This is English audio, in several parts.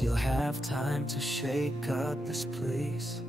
You'll have time to shake up this place.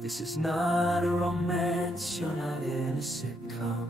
This is not a romance, you're not in a sitcom.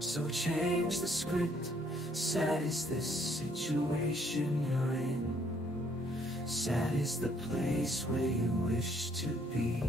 So change the script. Sad is this situation you're in. Sad is the place where you wish to be.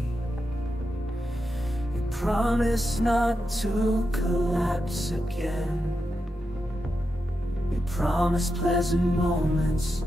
You promise not to collapse again. You promise pleasant moments,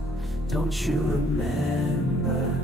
don't you remember?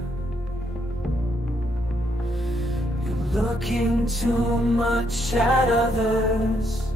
You're looking too much at others,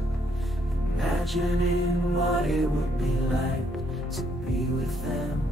imagining what it would be like to be with them.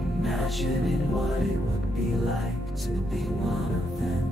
Imagining what it would be like to be one of them.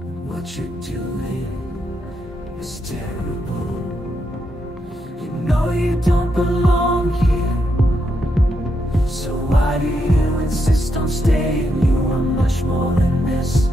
And what you're doing is terrible. You know you don't belong here. So why do you insist on staying? You are much more than this,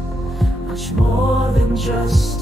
much more than just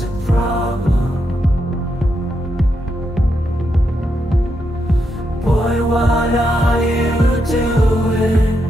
what are you doing?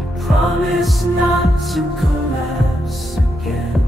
You promise not to collapse again.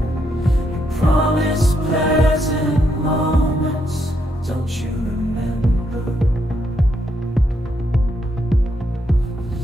You promise pleasant moments, don't you remember?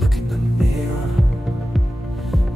Look in the mirror,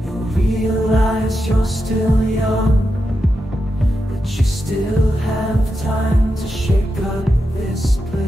you'll realize you're still young, but you still have time to shake up this place.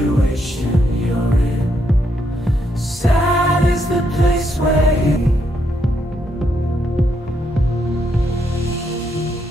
Situation you're in. Sad is the place where you.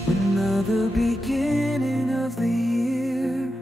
Another beginning of the year,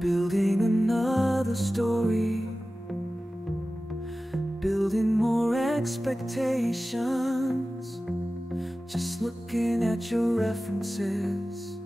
building another story, building more expectations. Just looking at your references.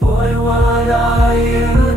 Boy, what are you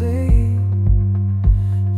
staying?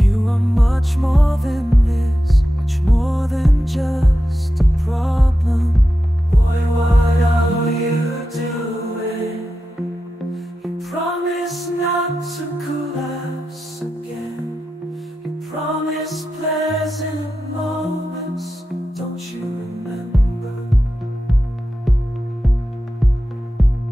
You are much more than this, much more than just a problem. Boy, what are you doing? You promise not to collapse again. You promise pleasant moments,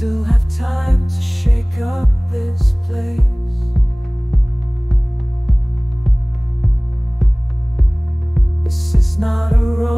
still have time to shake up this place. This is not a romance.